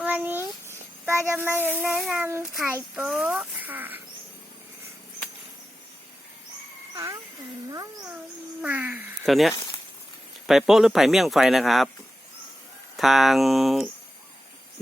วันนี้เราจะมาแนะนำไผ่โป๊ะค่ะอ้าวมามามาตัวเนี้ยไผ่โป๊ะหรือไผ่เมี่ยงไฟนะครับ ทาง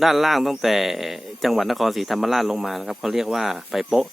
ด้านล่างตั้งแต่จังหวัดนครศรีธรรมราชลงมานะครับเขาเรียกว่าไผ่โป๊ะ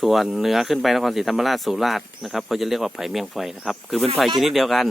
ส่วนเหนือขึ้นไปนครศรีธรรมราชสุราษฎร์นะครับเขาจะเรียกว่าไผ่เมี่ยงไฟนะครับ คือเป็นไผ่ชนิดเดียวกัน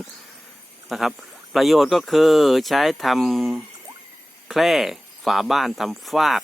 นะครับ ประโยชน์ก็คือใช้ทำแคร่ ฝาบ้านทำฟาก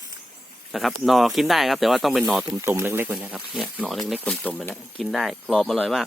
นะครับหน่อกินได้ครับ แต่ว่าต้องเป็นหน่อตุ่มๆเล็กๆแบบนี้ครับเนี่ยหน่อเล็กๆตุ่มๆแบบนี้กินได้กรอบอร่อยมาก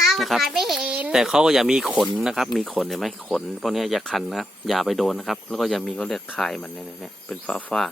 ตามันนะครับหายไปเห็นแต่เขาก็อย่ามีขนนะครับ มีขนเห็นไหมขนพวกเนี้ยอย่าคันนะอย่าไปโดนนะครับ แล้วก็อย่ามีก็เรียกคายมันเนี่ยเนี่ยเป็นฝ้าฝ้า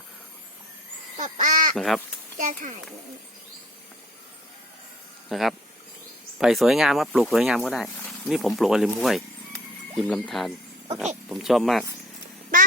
ป้าป้าๆนะครับจะถ่ายมันนะครับไผ่สวยงามครับปลูกสวยงามก็ได้ นี่ผมปลูกไว้ริมห้วยริมลำธารโอนะคเครับผมชอบมากป้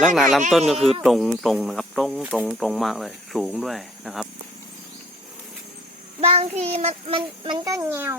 ลักษณะถ่ยลำต้นก็คือได้ตรงตรงนะครับ ตรงตรงตรงมากเลย สูงด้วยนะครับ บางทีมันมันมันก็เงียว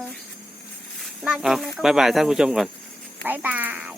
บางทีเอามันก็บายบายท่านผู้ชมก่อนบายบาย